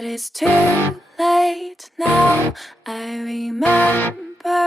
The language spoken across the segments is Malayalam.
But it's too late now. I remember.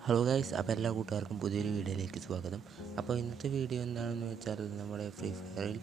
Hello guys അപ്പോൾ എല്ലാ കൂട്ടുകാർക്കും പുതിയൊരു വീഡിയോയിലേക്ക് സ്വാഗതം അപ്പോൾ ഇന്നത്തെ വീഡിയോ എന്താണെന്ന് വെച്ചാൽ നമ്മുടെ ഫ്രീ ഫയറിൽ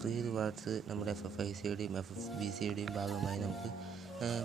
ഫ്രീ റിവാർഡ്സ് നമ്മുടെ എഫ് എഫ് ഐ സിയുടെയും എഫ് എഫ് ബി സിയുടെയും ഭാഗമായി നമുക്ക്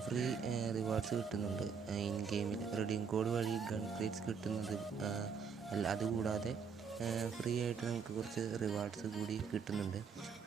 ഫ്രീ റിവാർഡ്സ് കിട്ടുന്നുണ്ട് ഇൻ ഗെയിമിൽ റെഡീം കോഡ് വഴി ഗൺ ക്രീറ്റ്സ് കിട്ടുന്നത് അതുകൂടാതെ ഫ്രീ ആയിട്ട് നമുക്ക് കുറച്ച് റിവാർഡ്സ് കൂടി കിട്ടുന്നുണ്ട്.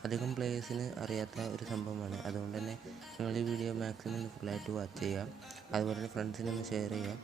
അധികം പ്ലേയേഴ്സിന് അറിയാത്ത ഒരു സംഭവമാണ്. അതുകൊണ്ട് തന്നെ നിങ്ങൾ ഈ വീഡിയോ മാക്സിമം ഫുള്ളായിട്ട് വാച്ച് ചെയ്യുക. അതുപോലെ തന്നെ ഫ്രണ്ട്സിനൊന്ന് ഷെയർ ചെയ്യുക.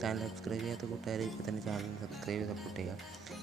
ചാനൽ സബ്സ്ക്രൈബ് ചെയ്യാത്ത കൂട്ടുകാർ ഇപ്പോൾ തന്നെ ചാനൽ സബ്സ്ക്രൈബ് ചെയ്ത് സപ്പോർട്ട് ചെയ്യുക.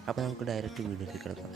അപ്പോൾ നമുക്ക് ഡയറക്റ്റ് വീഡിയോയിലേക്ക് കിടക്കാം.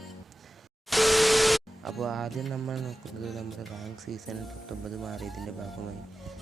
അപ്പോൾ ആദ്യം നമ്മൾ നോക്കുന്നത് നമ്മുടെ റാങ്ക് സീസൺ പത്തൊമ്പത് മാറിയതിന്റെ ഭാഗമായി.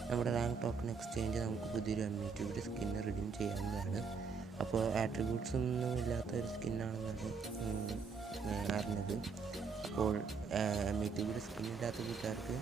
നമ്മുടെ റാങ്ക് ടോക്കൺ എക്സ്ചേഞ്ച് നമുക്ക് പുതിയൊരു ടിയുടെ സ്കിന്ന് റിഡീം ചെയ്യാവുന്നതാണ്. അപ്പോൾ ആട്രിബ്യൂട്ട്സ് ഒന്നും ഇല്ലാത്ത ഒരു സ്കിന്നാണെന്നാണ് അറിഞ്ഞത്. അപ്പോൾ എം സ്കിൻ ഇല്ലാത്ത കൂട്ടുകാർക്ക്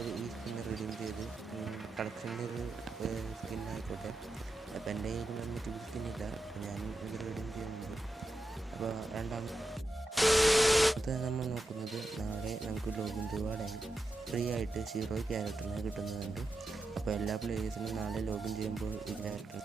ഒരു ഈ സ്കിന്ന് റിഡീം ചെയ്ത് കളക്ഷന്റെ ഒരു സ്കിന്നായിക്കോട്ടെ അപ്പോൾ എന്റെ കയ്യിലും എം സ്കിന്നില്ല ഞാൻ ഇത് റിഡീം ചെയ്യുന്നുണ്ട്. അപ്പോൾ രണ്ടാമത്തെ നമ്മൾ നോക്കുന്നത് നാളെ നമുക്ക് ലോഗിൻ റിവാർഡായി ഫ്രീ ആയിട്ട് സീറോ ക്യാരക്ടറിനെ കിട്ടുന്നുണ്ട് അപ്പോൾ എല്ലാ പ്ലേയേഴ്സിനും നാളെ ലോഗിൻ ചെയ്യുമ്പോൾ ഈ ക്യാരക്ടർ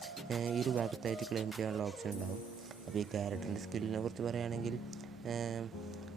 ഈ ഒരു ഭാഗത്തായിട്ട് ക്ലെയിം ചെയ്യാനുള്ള ഓപ്ഷൻ ഉണ്ടാകും അപ്പോൾ ഈ ക്യാരക്ടറിന്റെ സ്കില്ലിനെ കുറിച്ച് പറയുകയാണെങ്കിൽ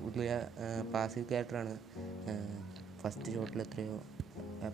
വലിയ പാസീവ് ക്യാരക്ടറാണ് ഫസ്റ്റ് ഷോട്ടിൽ എത്രയോ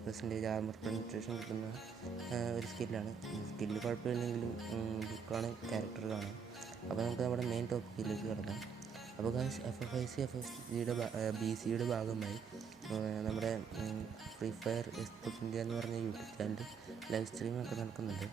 പെർസെന്റേജ് ആർമർ പെനിട്രേഷൻ കിട്ടുന്ന ഒരു സ്കില്ലാണ് സ്കില്ല് കുഴപ്പമില്ലെങ്കിലും ബുക്കാണ് ക്യാരക്ടർ കാണാം. അപ്പോൾ നമുക്ക് നമ്മുടെ മെയിൻ ടോപ്പിക്കിലേക്ക് കിടക്കാം. Guys F F I C F F സിയുടെ ബി സിയുടെ ഭാഗമായി നമ്മുടെ ഫ്രീ ഫയർ എക്സ്പോർട്ട് ഇന്ത്യ എന്ന് പറഞ്ഞ യൂട്യൂബ് ചാനൽ ലൈവ് സ്ട്രീമൊക്കെ നടക്കുന്നുണ്ട്.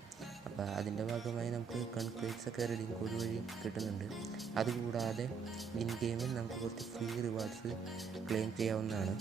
അപ്പോൾ അതിന്റെ ഭാഗമായി നമുക്ക് കൺക്രീറ്റ്സ് ഒക്കെ റെഡി കോഡ് വഴി കിട്ടുന്നുണ്ട്. അതുകൂടാതെ ഇൻ ഗെയിമിൽ നമുക്ക് കുറച്ച് ഫ്രീ റിവാർഡ്സ് ക്ലെയിം ചെയ്യാവുന്നതാണ്.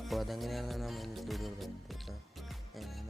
അപ്പോൾ അതെങ്ങനെയാണെന്നാണ് നമ്മൾ ഇന്ന് ചെയ്ത് കൊടുക്കുന്നത്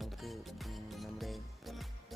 നമുക്ക് നമ്മുടെ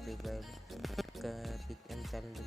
ഫ്രീ ഫയർ ചലഞ്ച്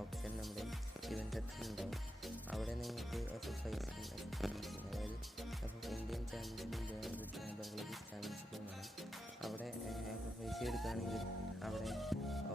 ഓപ്ഷൻ നമ്മുടെ ഇവന്റ് സെക്ഷൻ ഉണ്ടാവും അവിടെ നിങ്ങൾക്ക് എഫ് എഫ് ഐ അതായത് F F Indian championship Bangladesh championship കാണാം അവിടെ എഫ് എഫ് ഐ സി എടുക്കുകയാണെങ്കിൽ അവിടെ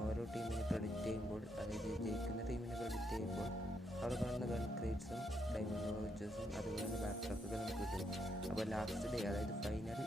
ഓരോ ടീമിനെ ക്രെഡിറ്റ് ചെയ്യുമ്പോൾ അതായത് ജയിക്കുന്ന ടീമിനെ ക്രെഡിറ്റ് ചെയ്യുമ്പോൾ അവിടെ കാണുന്ന ഗൺ ക്രേറ്റ്സും ഡയമണ്ട് വോച്ചേഴ്സും അതുപോലെ തന്നെ ബാക്ക്ട്രാക്കൊക്കെ നമുക്ക് കിട്ടും. അപ്പോൾ ലാസ്റ്റ് ഡേ അതായത് ഫൈനൽ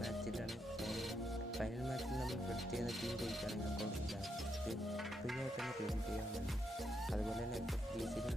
മാച്ചിലാണ് ഫൈനൽ മാച്ചിൽ നമ്മൾ ക്രെഡിറ്റ് ചെയ്യുന്ന ടീം ജയിക്കുകയാണെങ്കിൽ നമുക്ക് ലാസ്റ്റ് ഫ്രീ ആയിട്ട് തന്നെ ക്ലെയിം ചെയ്യാവുന്നതാണ്. അതുപോലെ തന്നെ ഇപ്പോൾ പി സിയിലും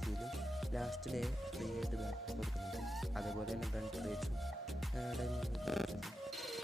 സിയിലും ലാസ്റ്റ് ഡേ ഫ്രീ ആയിട്ട് ബാക്ക് കൊടുക്കുന്നുണ്ട് അതുപോലെ തന്നെ ബ്രണ്ട് റേറ്റും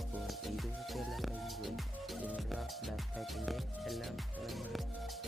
അപ്പോൾ ഇതൊക്കെ എല്ലാം കഴിഞ്ഞ് പോയി ഇതിനുള്ള ബാക്ക് പാക്കിന്റെ എല്ലാം നമ്മൾ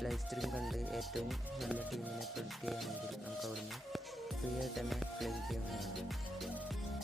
ലൈവ് സ്ട്രീം കണ്ട് ഏറ്റവും നല്ല ടീമിനെ പ്രൊഡക്റ്റ് ചെയ്യുകയാണെങ്കിൽ നമുക്ക് അവിടുന്ന് ഫ്രീ ആയിട്ട് തന്നെ ക്ലെയിം ചെയ്യാവുന്നതാണ്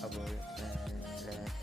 അപ്പോൾ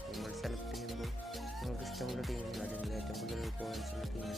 നിങ്ങൾ സെലക്ട് ചെയ്യുമ്പോൾ നിങ്ങൾക്ക് ഇഷ്ടമുള്ള ടീമുകൾ അല്ലെങ്കിൽ ഏറ്റവും കൂടുതൽ പോയിൻസ് ഉള്ള ടീമിനെയൊക്കെ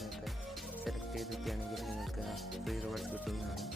ചെയ്തിട്ടാണെങ്കിൽ നിങ്ങൾക്ക് ഫ്രീ റിവാർഡ് കിട്ടുന്നതാണ്.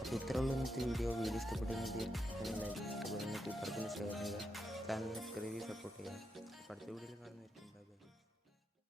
അപ്പോൾ ഇത്രയുള്ള ഇന്നത്തെ വീഡിയോ വീഡിയോ ഇഷ്ടപ്പെട്ടെങ്കിൽ ലൈക്ക് ഇഷ്ടപ്പെടുന്ന കൂട്ടുകാർക്കൊന്ന് ഷെയർ ചെയ്യുക. ചാനൽ സബ്സ്ക്രൈബ് ചെയ്ത് സപ്പോർട്ട് ചെയ്യുക. അടുത്ത വീഡിയോയിൽ കാണുന്നതായിരിക്കും.